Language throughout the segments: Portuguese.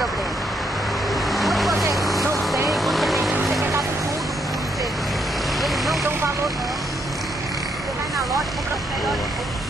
problema. Quando você não tem, quando você tem, você quer dar tudo com você. Eles não dão valor, não. Você vai na loja e compra as melhores coisas.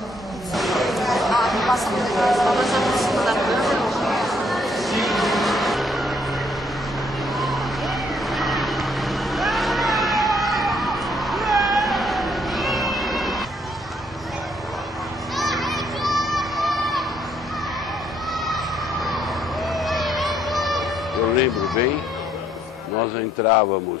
Nós entrávamos,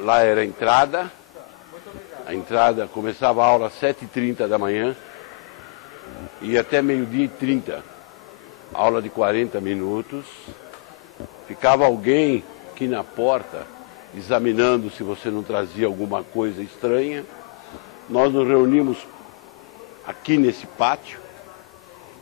lá era a entrada, a entrada começava a aula às 7h30 da manhã e até meio-dia e 30, aula de 40 minutos. Ficava alguém aqui na porta examinando se você não trazia alguma coisa estranha. Nós nos reunimos aqui nesse pátio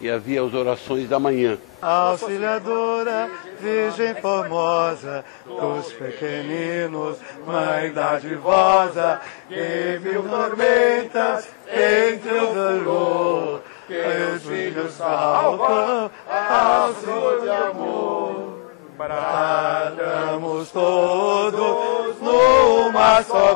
e havia as orações da manhã. Auxiliadora, Virgem formosa, dos pequeninos, Mãe dadivosa, que mil tormentas entre o dolor, que os filhos salvam, auxílio de amor. Bradamos todos numa só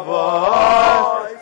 voz,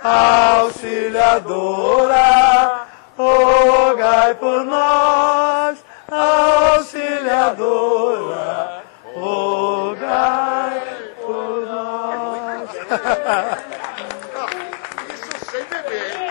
Auxiliadora, rogai por nós, auxiliadora, rogai por nós.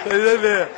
Sem beber.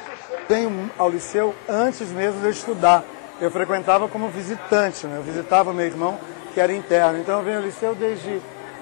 Venho ao liceu antes mesmo de eu estudar. Eu frequentava como visitante, né? eu visitava meu irmão, que era interno. Então eu venho ao liceu desde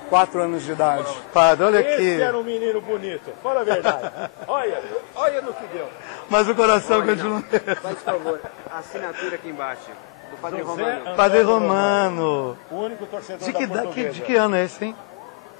quatro anos de idade. Padre, olha aqui. Esse era um menino bonito, fala a verdade. olha, olha no que deu. Mas o coração continua. Faz favor, assinatura aqui embaixo, do Padre José Romano. Antônio Padre Romano. O único torcedor De que, da portuguesa. de que ano é esse, hein?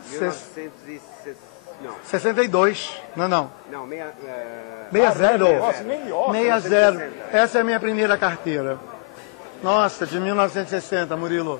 Ses- 1960. Não, 62. Não, não. não, meia. é, 60. Nossa, nem me olha. 60. Essa é a minha primeira carteira. Nossa, de 1960, Murilo.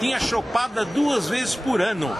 Tinha chopada duas vezes por ano.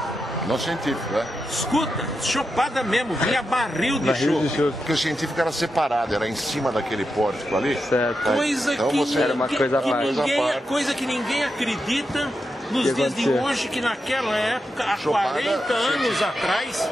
Não científico, é? Escuta, chopada mesmo, vinha barril de chope. Porque o científico era separado, era em cima daquele pórtico ali. Certo. Coisa então que, você era uma ninguém- coisa que parte. ninguém, coisa que ninguém acredita nos dias de hoje, que naquela época, há Chopada, 40 anos atrás,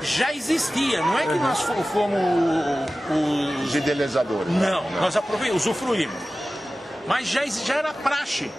já existia. Não é que nós fo- fomos os. Os idealizadores. Não, nós aproveitamos, usufruímos. Mas já, já era praxe.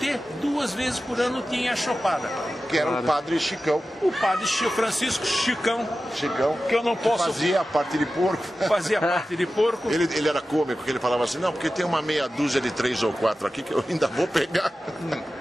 Ter duas vezes por ano tinha a chopada. Que era o padre Chicão. O padre Chi- Francisco Chicão, Chicão. que eu não que posso fazia a parte de porco. fazer parte de porco. Ele, ele era cômico, porque ele falava assim, não, porque tem uma meia dúzia de três ou quatro aqui que eu ainda vou pegar.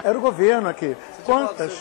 Era o governo aqui. Quantas?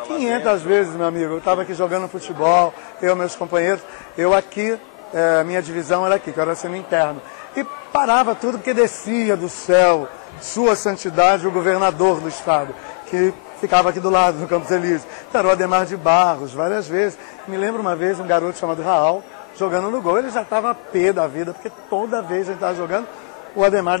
500 vezes, meu amigo. Eu estava aqui jogando futebol, eu e meus companheiros. Eu aqui, eh, minha divisão era aqui, que era semi-interno. E parava tudo porque descia do céu, sua santidade, o governador do estado, que ficava aqui do lado, no Campos Elíseos. Então, era o Ademar de Barros, várias vezes. Me lembro uma vez um garoto chamado Raul, jogando no gol, ele já estava pé da vida, porque toda vez que gente estava jogando, o Ademar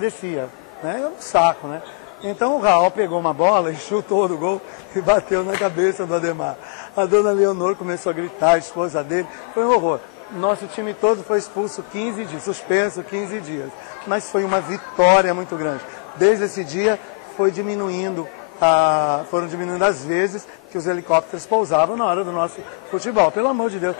descia. Né? Era um saco, né? Então o Raul pegou uma bola e chutou no gol e bateu na cabeça do Ademar. A dona Leonor começou a gritar, a esposa dele, foi um horror. Nosso time todo foi expulso 15 dias, suspenso 15 dias. Mas foi uma vitória muito grande. Desde esse dia foi diminuindo, a- foram diminuindo as vezes que os helicópteros pousavam na hora do nosso futebol. Pelo amor de Deus,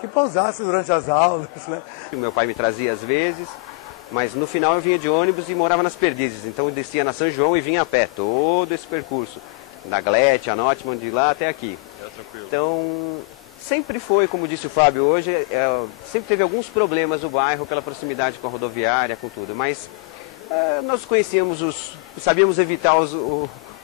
que pousasse durante as aulas. Né? O Meu pai me trazia às vezes, mas no final eu vinha de ônibus e morava nas Perdizes. Então eu descia na São João e vinha a pé, todo esse percurso. Da Glete, a Notman, de lá até aqui. Então, sempre foi, como disse o Fábio hoje, é, sempre teve alguns problemas o bairro pela proximidade com a rodoviária, com tudo. Mas é, nós conhecíamos os. sabíamos evitar os,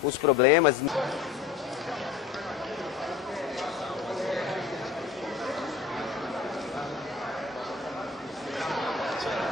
os problemas.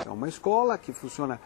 É uma escola que funciona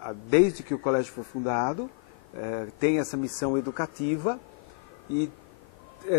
a- desde que o colégio foi fundado, eh, tem essa missão educativa e é,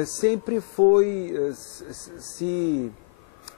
sempre foi é, se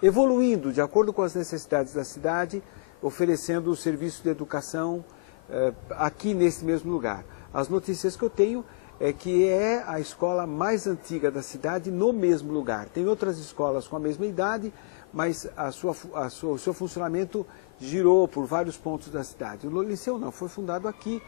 evoluindo de acordo com as necessidades da cidade, oferecendo o serviço de educação é, aqui nesse mesmo lugar. As notícias que eu tenho é que é a escola mais antiga da cidade no mesmo lugar. Tem outras escolas com a mesma idade, mas a sua, a sua, o seu funcionamento girou por vários pontos da cidade. O liceu não, foi fundado aqui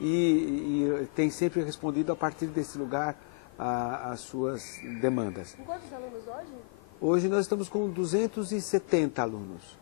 e, e tem sempre respondido a partir desse lugar as suas demandas. Com quantos alunos hoje? Hoje nós estamos com 270 alunos.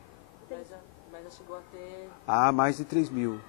Mas já, mas já chegou a ter... Ah, mais de 3 mil.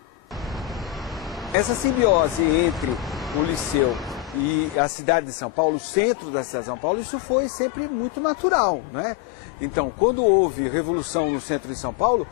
Essa simbiose entre o liceu e a cidade de São Paulo, o centro da cidade de São Paulo, isso foi sempre muito natural, né? Então, quando houve revolução no centro de São Paulo,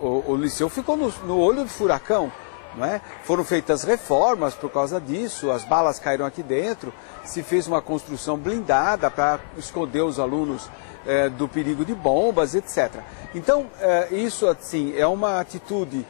o, o liceu ficou no, no, olho do furacão, não é? Foram feitas reformas por causa disso, as balas caíram aqui dentro, se fez uma construção blindada para esconder os alunos é, do perigo de bombas, etc. Então, é, isso assim é uma atitude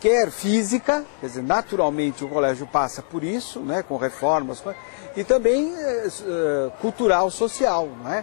quer física, quer dizer, naturalmente o colégio passa por isso, né, com reformas, e também é, cultural, social, né?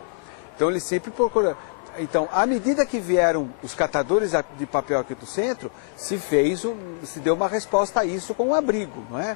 Então ele sempre procura. Então, à medida que vieram os catadores de papel aqui do centro, se fez, um, se deu uma resposta a isso com um abrigo, não é?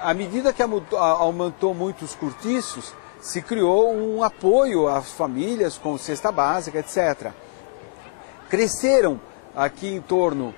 À medida que aumentou muito os cortiços, se criou um apoio às famílias com cesta básica, etc. Cresceram aqui em torno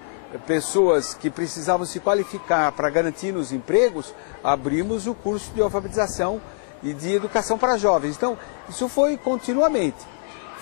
pessoas que precisavam se qualificar para garantir nos empregos, abrimos o curso de alfabetização e de educação para jovens. Então, isso foi continuamente.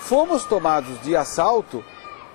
Fomos tomados de assalto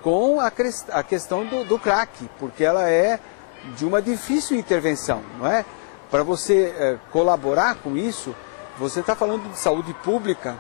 com a, a questão do, do crack, porque ela é de uma difícil intervenção, não é? Para você é, colaborar com isso, você está falando de saúde pública,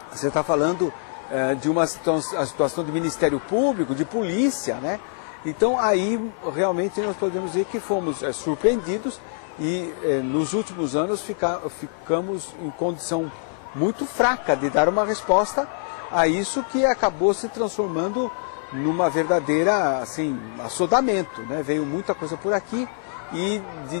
você está falando é, de uma situação, situação do Ministério Público, de polícia, né? Então aí realmente nós podemos dizer que fomos é, surpreendidos e nos últimos anos fica, ficamos em condição muito fraca de dar uma resposta a isso que acabou se transformando numa verdadeira assim assodamento, né? Veio muita coisa por aqui e de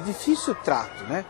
difícil trato, né?